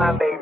my baby.